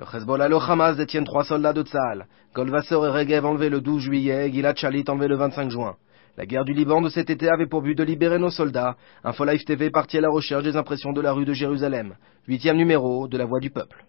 Le Hezbollah et le Hamas détiennent trois soldats de Tzahal. Goldwasser et Regev enlevés le 12 juillet et Gilad Shalit enlevé le 25 juin. La guerre du Liban de cet été avait pour but de libérer nos soldats. Info Live TV parti à la recherche des impressions de la rue de Jérusalem. Huitième numéro de La Voix du Peuple.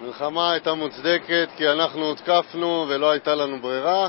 המלחמה הייתה מוצדקת כי אנחנו הותקפנו ולא הייתה לנו ברירה.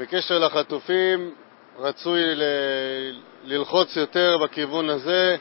בקשר לחטופים, רצוי ל- ללחוץ יותר בכיוון הזה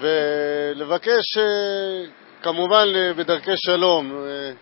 ולבקש, אה, כמובן בדרכי שלום, אה,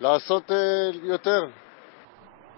לעשות אה, יותר.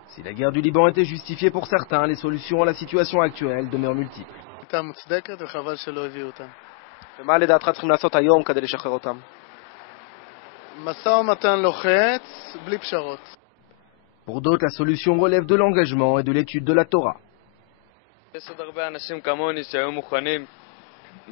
Si la guerre du Liban était justifiée pour certains, les solutions à la situation actuelle demeurent multiples. הייתה מוצדקת וחבל שלא הביאו אותם. ומה לדעתך צריכים לעשות היום כדי לשחרר אותם? משא ומתן לוחץ, בלי פשרות. Pour d'autres, la solution relève de l'engagement et de l'étude de la Torah. יש עוד הרבה אנשים כמוני שהיו מוכנים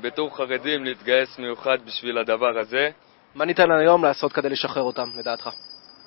בתור חרדים להתגייס מיוחד בשביל הדבר הזה. מה ניתן היום לעשות כדי לשחרר אותם, לדעתך?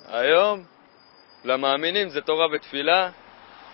היום, למאמינים זה תורה ותפילה,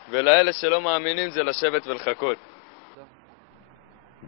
ולאלה שלא מאמינים זה לשבת ולחכות.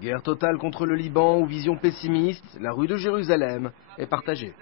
Guerre totale contre le Liban ou vision pessimiste, la rue de Jérusalem est partagée.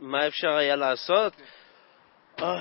מה אפשר היה לעשות? אה,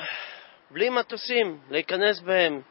בלי מטוסים, להיכנס בהם.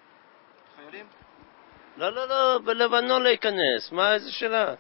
לא, לא, לא, בלבנון להיכנס, מה, איזה שאלה?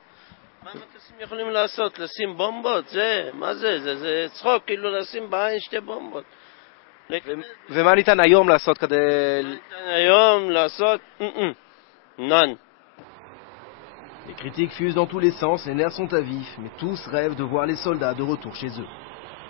מה המטוסים יכולים לעשות? לשים בומבות? זה, מה זה? זה, זה צחוק, כאילו לשים בעין שתי בומבות. ומה ניתן היום לעשות כדי... ניתן היום לעשות? נאן. Les critiques fusent dans tous les sens, les nerfs sont à vif, mais tous rêvent de voir les soldats de retour chez eux.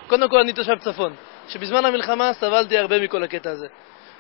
קודם כל אני תושב צפון, שבזמן המלחמה סבלתי הרבה מכל הקטע הזה.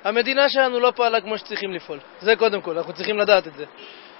המדינה שלנו לא פעלה כמו שצריכים לפעול, זה קודם כל, אנחנו צריכים לדעת את זה.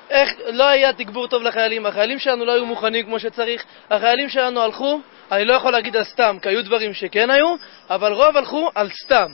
איך, לא היה תגבור טוב לחיילים, החיילים שלנו לא היו מוכנים כמו שצריך, החיילים שלנו הלכו, אני לא יכול להגיד על סתם, כי היו דברים שכן היו, אבל רוב הלכו על סתם.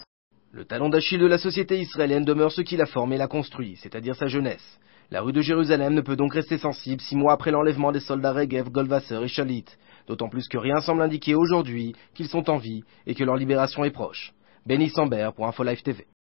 Le talon d'Achille de la société israélienne demeure ce qui l'a formé et l'a construit, c'est-à-dire sa jeunesse. La rue de Jérusalem ne peut donc rester sensible six mois après l'enlèvement des soldats Regev, Goldwasser et Shalit, d'autant plus que rien semble indiquer aujourd'hui qu'ils sont en vie et que leur libération est proche. Benny Sambert pour InfoLife TV.